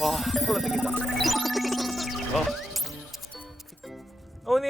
와, 콜라 땡긴다. 어. 어머니,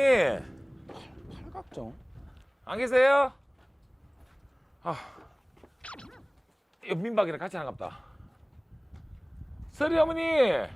팔각정? 안 계세요? 아, 민박이랑 같이 하나갑다. 서리 어머니, 예,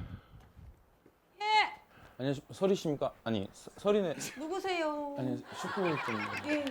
안녕하세요. 설이십니까? 아니, 서- 설이네. 누구세요? 아니, 슈퍼맨 좀. 예.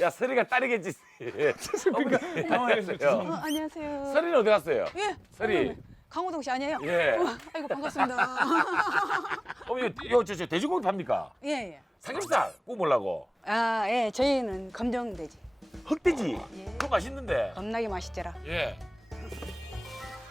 야 서리가 딸이겠지. 그러니까 당황했어요. 어, 안녕하세요. 서리는 어디 갔어요? 예. 어머니, 강호동 씨 아니에요? 예. 어, 아이고 반갑습니다. 어머니, 이거 저, 저 돼지고기 팝니까? 예, 예. 삼겹살 구우려고. 아, 예. 저희는 검정돼지. 흑돼지. 예. 그거 맛있는데. 겁나게 맛있더라. 예.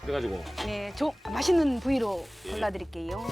그래가지고 예, 조, 맛있는 부위로 골라드릴게요.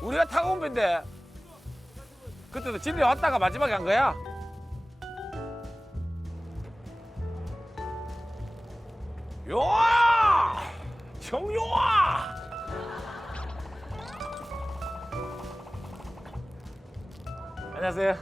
우리가 타고 온 배인데 그때도 집에 왔다가 마지막에 한 거야. 용아! 정용아! 안녕하세요.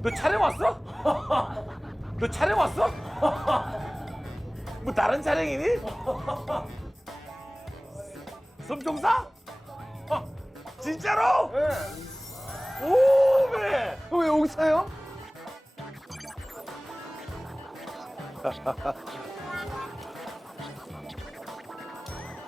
너 촬영 왔어? 너 촬영 왔어? 뭐 다른 촬영이니? 섬종사? 어, 진짜로? 네. 오, 네. 왜 여기 사요?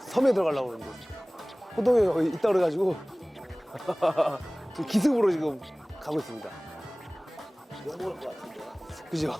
섬에 들어가려고 그러는데 호동이 있다 그래가지고 지금 기습으로 지금 가고 있습니다. 그죠?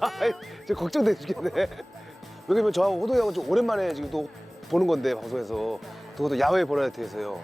저 걱정돼 죽겠네. 왜냐면 저하고 호동이 하고 좀 오랜만에 지금 또 보는 건데 방송에서 그것도 야외 돼서요.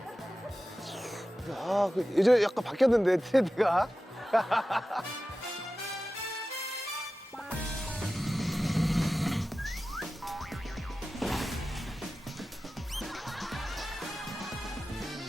아, 그 예전에 약간 바뀌었는데 트렌드가.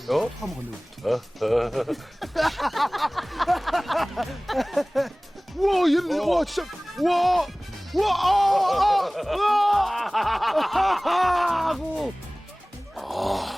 어? 우와 얘는 와 진짜. 우와 우와 아, 아, 아, 뭐. 아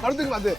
바로 땡기면 안돼.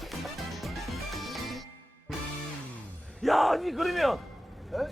야, 아니 그러면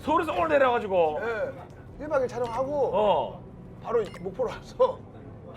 서울에서 오늘 내려가지고. 예 1박 2일 촬영하고 어. 바로 목포로 와서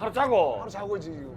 하루 자고. 바로 자고 있지 지금.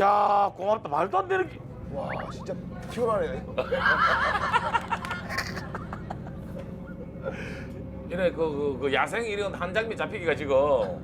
야 고맙다. 말도 안 되는 게. 와 진짜 피곤하네. 이래 그, 그, 그 야생 이런 한 장면 잡히기가 지금. 어,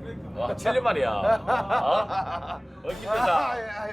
7년 만이야. 어? 어 힘들다. 아, 예, 아, 예,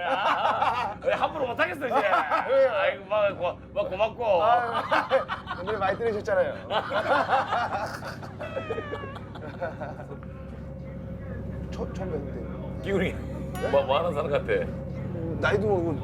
예. 아, 왜 함부로 못하겠어 이제? 아이고 막, 고, 막 고맙고. 아, 오늘 많이 들으셨잖아요 처, 처음 뵀는데 기운이 뭐, 뭐 하는 사람 같아? 음, 나이도 모르고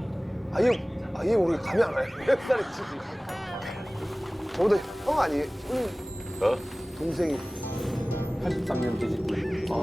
아예 아예 모르게 감이 안 와요. 몇 살인지 저보다 형 아니에요? 형. 어? 동생이. 83년 돼지. 아,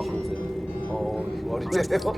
어 어리네요?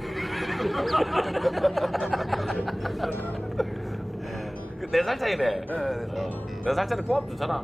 그네살 차이네. 네, 네. 어, 네살 차이 고함 좋잖아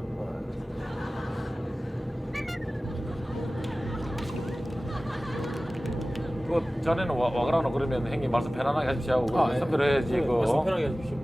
그 전에는 와, 와그라노 그러면 형님 말씀 편안하게 하십시오 하고 아, 예. 선별해야지 그, 말씀 어? 편하게 해주십시오.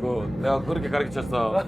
그 내가 그렇게 가르쳤어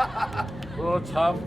그참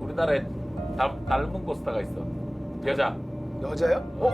우리나라에 닮, 닮은 고스타가 있어 여자 여자요? 어? 어?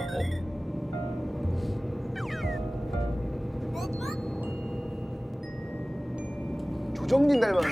조정진 닮았네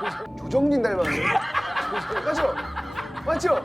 조정- 조정진 닮았네 맞죠? 맞죠?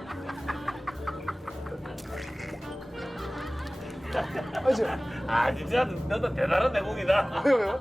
맞죠? 아 진짜 너도 대단한 내공이다 왜요 왜요?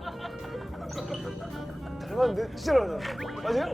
닮았는데? 진짜 닮았는데 맞아요?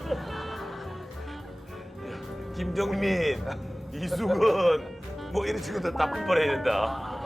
김정민 이수근 뭐 이런 친구들 다 뿜뻔해야 된다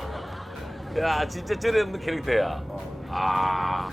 야 진짜 저래 없는 캐릭터야 아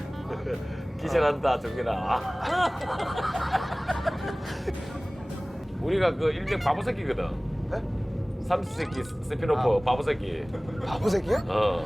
기절한다 정민아 우리가 그 일명 바보 새끼거든 네? 삼시세끼 스피노프 바보 새끼. 바보 새끼야? 어.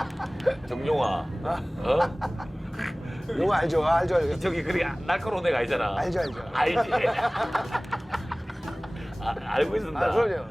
정용화. 어? 영화 알죠? 아, 알죠, 알죠. 저기 그리 날카로운 애가 아니잖아. 알죠, 알죠. 알지. 아, 알고 있습니다. 아, 그럼요.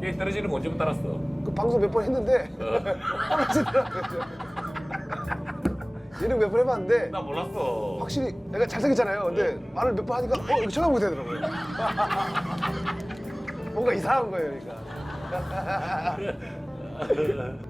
걔 떨어지는 거 언제부터 알았어? 그 방송 몇 번 했는데 어. 떨어지더라고요. 얘는 몇번 해봤는데 나 몰랐어. 확실히 내가 잘생겼잖아요. 근데 말을 몇 번 하니까 어 이거 쳐다보게 되더라고요. 뭔가 이상한 거예요, 그러니까.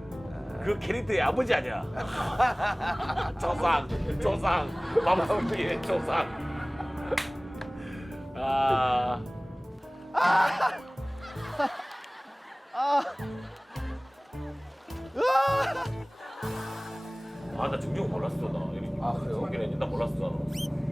그 캐릭터의 아버지 아니야. 조상, 조상, 마마무기의 조상. 아, 아, 나 정정 몰랐어, 나. 이렇게. 아, 그래요? 성기는 나 몰랐어, 나는.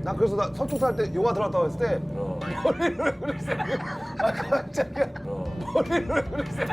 나 그래서 나 서초사 할 때 영화 들어갔다고 했을 때 어, 머리를 그랬어요. 아 깜짝이야. 어. 머리를 그랬어요.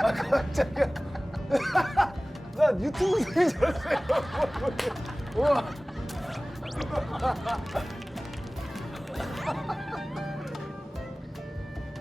아 깜짝이야. 나 유튜브생인 줄 알았어요. 우와.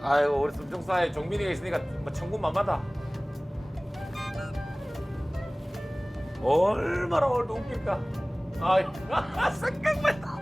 아이고, 우리 삼총사에 종민이가 있으니까 뭐 천군만마다. 얼마나 오늘 웃길까? 아이, 생각만 나.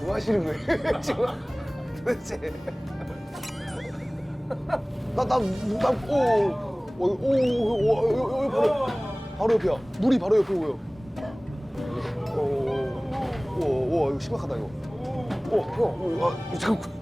뭐 하시는 거예요 지금? 도대체. 나나나오오오오 바로 바로 옆이야. 물이 바로 옆에 보여. 오오오 이거 심각하다 이거. 오형 아, 이거 잠깐.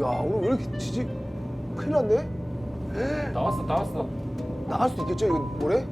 야 오늘 왜 이렇게 지지? 큰일 났네. 나왔어, 나왔어. 나갈 수도 있겠죠 이거 모레?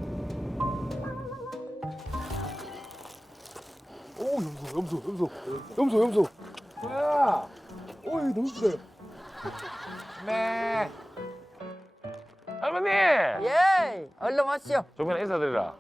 오 염소 염소 염소 염소 염소 뭐야 오 여기 너무 크다 네. 할머니! 예, 얼른 왔시오. 조민아 인사드리라.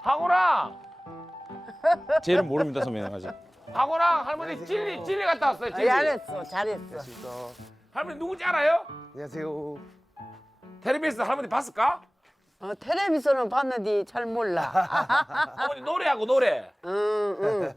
하고랑! 제 이름 모릅니다 선배님 아직. 하고랑 할머니 찔리, 찔리 갔다 왔어요, 찔리. 잘했어, 잘했어. 할머니 누군지 알아요? 안녕하세요 텔레비에서 할머니 봤을까? 어, 텔레비전은 봤는데 잘 몰라. 어머니 노래하고 노래. 응, 응.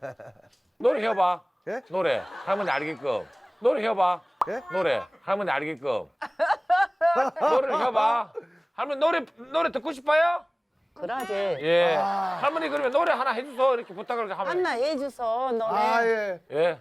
노래 해봐. 예? 노래. 할머니 알게끔. 노래 해봐. 예? 노래. 할머니 알게끔. 노래를 해봐. 할머니 노래, 노래 듣고 싶어요? 그러지. 예. 할머니 그러면 노래 하나 해주소. 이렇게 부탁을 하면. 한나 해주소, 노래. 아 예 예.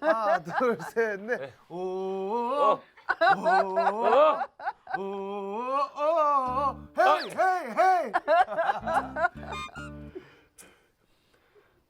하나 둘 셋 넷 오. 어. 어? 오오오 헤이 헤이 헤이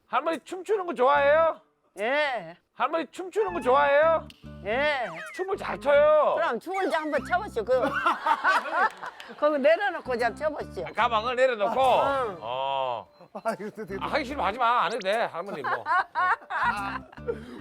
할머니 춤추는 거 좋아해요? 예, 할머니 춤추는 거 좋아해요? 예. 춤을 잘 춰요. 그럼 춤을 좀 한번 춰보시오. 그, 그거 내려놓고 좀 춰보시오. 가방을 내려놓고. 응. 어. 아 이거 되게 아, 하기 싫으면 하지 마. 안 해도 돼. 할머니 뭐.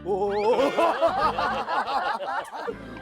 오.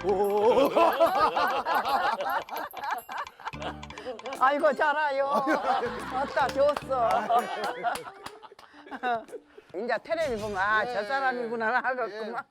오. 아이고, 잘해요. 왔다, 좋았어. 이제 텔레비 보면, 아, 저 사람이구나 하겠구만.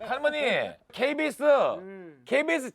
할머니 KBS KBS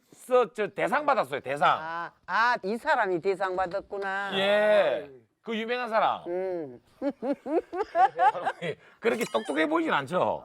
저 대상 받았어요. 대상. 아, 아, 이 사람이 대상 받았구나. 예. 그 유명한 사람. 음. 할머니, 그렇게 똑똑해 보이진 않죠?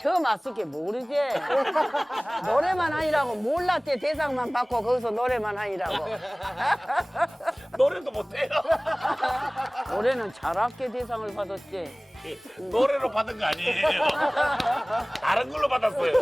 저 맛있게 모르지. 노래만 하니라고 몰랐대 대상만 받고 거기서 노래만 하니라고. 노래도 못해요. 노래는 잘할게 대상을 받았지. 노래로 받은 거 아니에요. 다른 걸로 받았어요.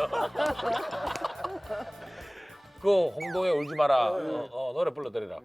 그 홍도에 울지 마라. 어, 어, 노래 불러드리라.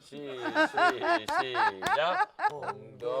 시, 시, 시작. 홍도야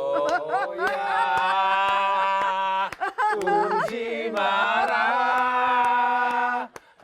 울지 마라.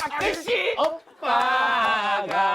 아저씨 오빠가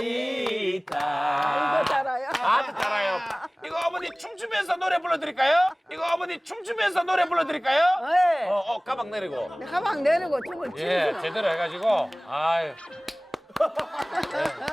있다. 이거 잘해요. 아주 잘해요. 이거 어머니 춤추면서 노래 불러드릴까요? 이거 어머니 춤추면서 노래 불러드릴까요? 네. 어, 어, 가방 내리고. 가방 내리고 춤을 예, 추는 제대로 해가지고. 아유. 예.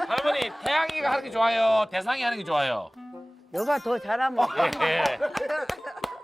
할머니, 태양이가 하는 게 좋아요? 대상이 하는 게 좋아요? 너가 더 잘하면 예.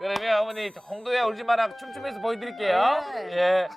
그러면 어머니, 홍도야 울지 마라 춤추면서 보여드릴게요. 네. 예.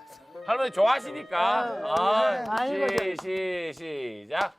할머니 좋아하시니까. 아, 아이고, 시, 시, 시작.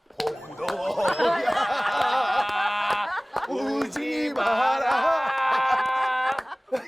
우지 마라.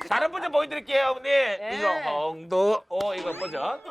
다른 버전 보여드릴게요, 어머니. 이거 홍도, 오, 이거 버전.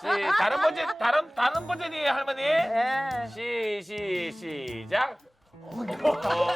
시, 다른 버전, 다른, 다른 버전이에요, 할머니. 예. 시, 시, 시작.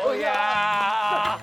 오야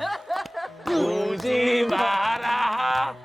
우지 마라.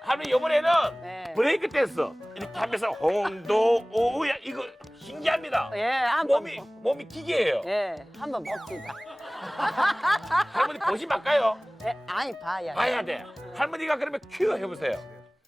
할머니 이번에는 네. 브레이크 댄스 이렇게 하면서 홍도 오야 이거 신기합니다. 예, 한번 몸이 몸이 기계예요. 예, 한번 봅시다. 할머니 보시면 할까요? 예, 아니 봐야. 봐야 돼. 할머니가 그러면 큐 해보세요.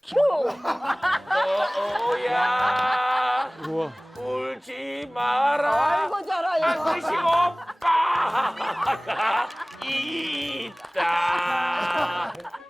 큐. 오야 우와. 울지 마라. 아이고 잘해요. 반드시 오빠가 있다.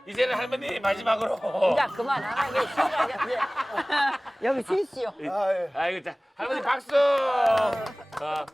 이제는 할머니 마지막으로. 이제 그만하게 싫어하겠지. 여기 실시오. 아, 예. 아이고 자 할머니 박수. 어,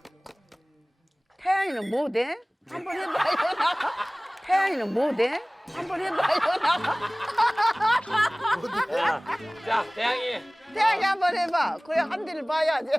태연이는 뭐 돼? 한번 해봐요. 태연이는 뭐 돼? 한번 해봐요. 자, 자 대양이. 태연이 한번 해봐. 그래 한 대를 봐야지.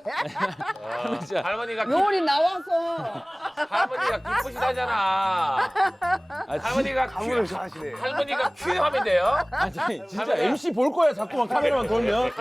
어, 자. 할머니가 기, 요리 나와서. 할머니가 기쁘시다잖아. 아, 진, 할머니가 큐. 잘하시네. 할머니가 큐 하면 돼요. 아니, 진짜 할머니야. MC 볼 거야. 자꾸만 카메라만 돌면. 어,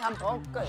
한번 볼까.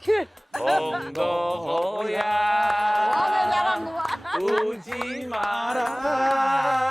킬. 홍도야 마음에 잘한 거야. 우지 마라.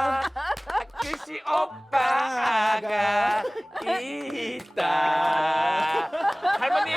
끝이 오빠가 있다. 할머니.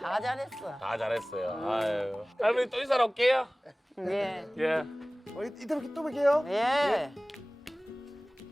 다 잘했어. 다 잘했어요. 아유. 할머니 또 인사로 올게요. 예. 예. 어, 이- 이따 뵙- 또 뵐게요. 예.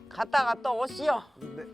갔다가 또 오시오. 네.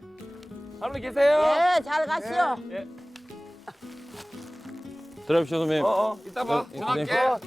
할머니 계세요? 예, 잘 가시오. 예. 들어가십시오, 선배님. 어, 어. 이따 봐. 네, 전화할게. 네.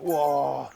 와,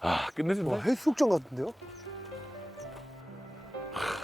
아, 끝내준다. 와 해수욕장 같은데요?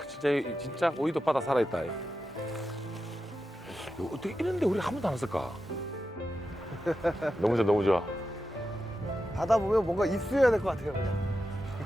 진짜 이- 진짜 오이도 바다 살아있다. 이거 어떻게 이런데 우리 한 번도 안 왔을까? 너무 좋아, 너무 좋아. 바다 보면 뭔가 있어야 될 것 같아요. 그냥.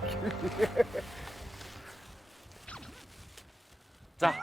자.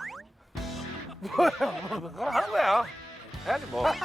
뭐야? 그럼 하는 거야. 해야지 뭐. 에이,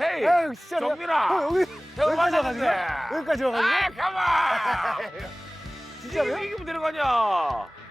헤이, 진짜로요? 정민아. 어, 여기 여기까지 맞았는데. 와가지고? 여기까지 와가지고? 아, 가만. 진짜로요? 이기면 이기면 들어가냐?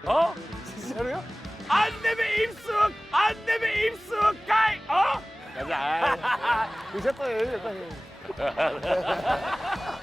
어? 진짜로요? 안 되면 입숙, 안 되면 입숙, 가이, 어? 가자. 오셨어요, 약간.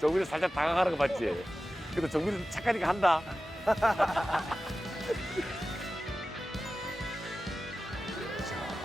정민이 살짝 당황하는 거 맞지? 근데 정민이 착하니까 한다.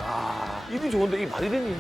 아, 입이 좋은데 이 말이 되니?